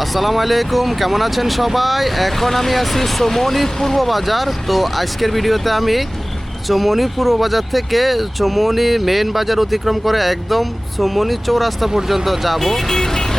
আসসালামু আলাইকুম, কেমন আছেন সবাই? এখন আমি আছি চমনি পূর্ব বাজার। তো আজকের ভিডিওতে আমি চমনি পূর্ব বাজার থেকে চমনি মেন বাজার অতিক্রম করে একদম চমনি চৌরাস্তা পর্যন্ত যাব।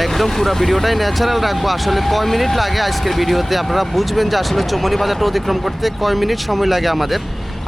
একদম পুরো ভিডিওটাই ন্যাচারাল রাখব। আসলে কয় মিনিট লাগে আজকের ভিডিওতে? আপনারা বুঝবেন যে আসলে চমনি বাজারটা অতিক্রম করতে কয় মিনিট সময় লাগে আমাদের।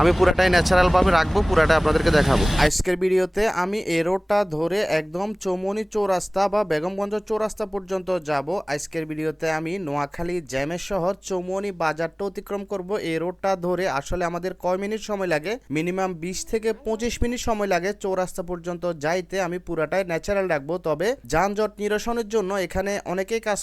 আমি পুরাটাই ন্যাচারালভাবে রাখব, পুরাটা আপনাদেরকে দেখাবো। আজকের ভিডিওতে আমি এই রোডটা ধরে একদম চৌমনি চৌরাস্তা বা বেগমগঞ্জ চৌরাস্তা পর্যন্ত যাব। আজকের ভিডিওতে আমি নোয়াখালী জ্যামের শহর চৌমনি বাজারটা অতিক্রম করব। এই রোডটা ধরে আসলে আমাদের কয় মিনিট সময় লাগে? মিনিমাম বিশ থেকে পঁচিশ মিনিট সময় লাগে চৌরাস্তা পর্যন্ত যাইতে। আমি পুরাটাই ন্যাচারাল রাখব। তবে যানজট নিরসনের জন্য এখানে অনেকেই কাজ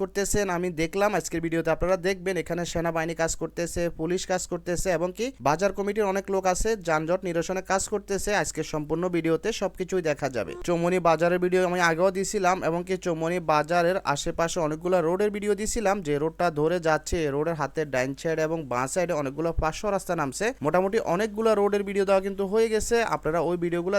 করতেছেন, আমি দেখলাম। আজকের ভিডিওতে আপনারা দেখবেন, এখানে সেনাবাহিনী কাজ করতেছে, পুলিশ কাজ করতেছে, এবং কি বাজার কমিটির অনেক লোক আছে, যানজট নিরসনে কাজ করতেছে, আজকে সম্পূর্ণ ভিডিওতে সবকিছুই দেখা যাবে। চৌমনি বাজারের ভিডিও আমি আগেও দিছিলাম, এবং কি চৌমনি বাজারের আশেপাশে অনেকগুলো রোডের ভিডিও দিছিলাম, যে রোডটা ধরে যাচ্ছে রোডের হাতে ডাইন সাইড এবং বাঁ সাইডে অনেকগুলো পাঁচশো রাস্তা নামছে। মোটামুটি অনেকগুলো রোডের ভিডিও দেওয়া কিন্তু হয়ে গেছে, আপনারা ওই ভিডিওগুলো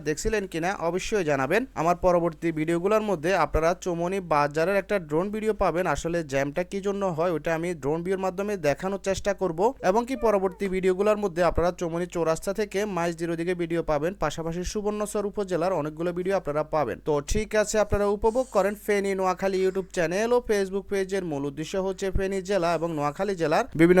দেখছিলেন কিনা অবশ্যই জানাবেন। আমার পরবর্তী ভিডিওগুলোর মধ্যে আপনারা চৌমনি বাজারের একটা ড্রোন ভিডিও পাবেন, আসলে জ্যামটা কি জন্য হয় ওটা আমি ড্রোন ভিডিওর মাধ্যমে দেখানোর চেষ্টা করব। এবং কি পরবর্তী ভিডিওগুলোর মধ্যে আপনারা চৌমনি চৌরাস্তা থেকে মাইজ জিরো দিকে ভিডিও পাবেন। পাশাপাশি সুবর্ণচর উপজেলার অনেকগুলো ভিডিও আপনারা পাবেন। তো ঠিক আছে, আপনারা উপভোগ করেন ফেনী নোয়াখালী ইউটিউব চ্যানেল ও ফেসবুক পেজের মূল উদ্দেশ্য হচ্ছে ফেনী জেলা এবং নোয়াখালী জেলার বিভিন্ন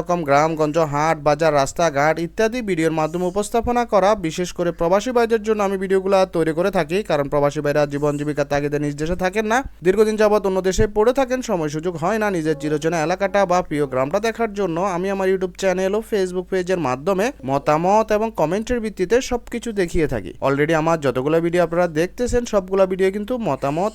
রকম গ্রামগঞ্জ, হাট, বাজার, রাস্তাঘাট ইত্যাদি ভিডিওর মাধ্যমে উপস্থাপনা করা, বিশেষ করে প্রবাসী ভাইদের জন্য আমি ভিডিওগুলো তৈরি করে থাকি, কারণ প্রবাসী ভাইরা জীবন জীবিকা তাগিদে নিজ দেশে থাকেন না। দীর্ঘদিন যাবৎ অন্য দেশে পড়ে থাকেন, সময় সুযোগ হয় না নিজের চিরচেনা এলাকাটা বা প্রিয় গ্রামটা দেখার জন্য। আমি আমার ইউটিউব চ্যানেল ও ফেসবুক পেজের মাধ্যমে মতামত এবং কমেন্টের ভিত্তিতে সবকিছু দেখিয়ে থাকি। অলরেডি আমার যতগুলো ভিডিও আপনারা দেখতেছেন, সবগুলো ভিডিও কিন্তু মতামত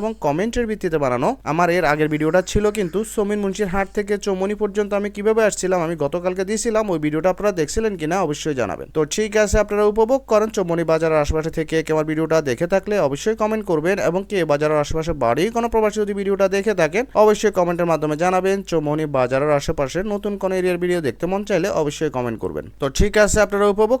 এবং কমেন্টের ভিত্তিতে বানানো। আমার এর আগের ভিডিওটা ছিল কিন্তু সমিন মুন্সির হাট থেকে চৌমনি পর্যন্ত আমি কীভাবে আসছিলাম, আমি গতকালকে দিয়েছিলাম ওই ভিডিওটা আপনারা দেখছিলেন কিনা অবশ্যই জানাবেন। তো ঠিক আছে, আপনারা উপভোগ করেন চৌমনি বাজারের আশেপাশে থেকে কে আমার ভিডিওটা দেখে থাকলে অবশ্যই কমেন্ট করবেন এবং কে বাজারের আশেপাশে বাড়ি কোনো প্রবাসী যদি ভিডিওটা দেখে থাকেন, অবশ্যই কমেন্টের মাধ্যমে জানাবেন। চৌমনি বাজারের আশেপাশে নতুন কোনো এরিয়ার ভিডিও দেখতে মন চাইলে অবশ্যই কমেন্ট করবেন। তো ঠিক আছে, আপনারা উপভোগ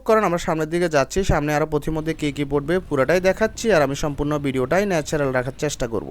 করেন। আমরা সামনের দিকে যাচ্ছি। সামনে আরও পথিমধ্যে কী কী পড়বে পুরোটাই দেখাচ্ছি। আর আমি সম্পূর্ণ ভিডিওটাই ন্যাচারাল রাখার চেষ্টা করব।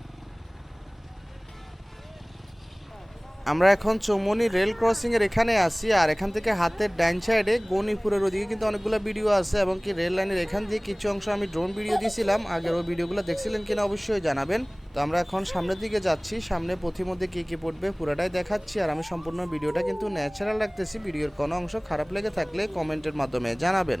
আমরা এখন চৌমনি রেল ক্রসিং এর এখানে আসি আর এখান থেকে হাতের ডাইন সাইডে গণিপুরের ওদিকে কিন্তু অনেকগুলো ভিডিও আছে, এবং কি রেল লাইনের এখান দিয়ে কিছু অংশ আমি ড্রোন ভিডিও দিয়েছিলাম আগের ওই ভিডিওগুলো দেখছিলেন কিনা অবশ্যই জানাবেন। তো আমরা এখন সামনের দিকে যাচ্ছি, সামনে পথিমধ্যে কী কী পড়বে পুরোটাই দেখাচ্ছি, আর আমি সম্পূর্ণ ভিডিওটা কিন্তু ন্যাচারাল রাখতেছি ভিডিওর কোনো অংশ খারাপ লেগে থাকলে কমেন্টের মাধ্যমে জানাবেন।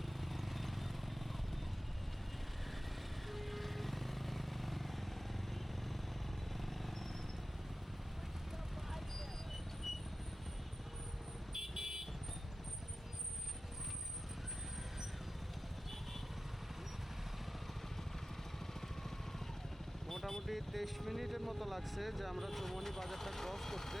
মোটামুটি তেইশ মিনিটের মতো লাগছে যে আমরা চৌমনি বাজারটা ক্রস করতে।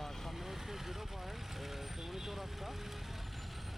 আর সামনে হচ্ছে জিরো পয়েন্ট চৌমনি চৌরাস্তা।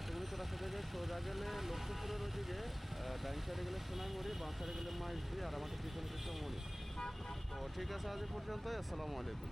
চৌমনি চৌরাস্তা থেকে সোজা গেলে লক্ষ্মীপুরের ওদিকে ডাইন সাইডে গেলে সোনাইমুড়ি বাঁ সাইডে গেলে মাইজদি আর আমাদের পিছনে চৌমনি। তো ঠিক আছে, আজ পর্যন্তই। পর্যন্ত আসসালামু আলাইকুম।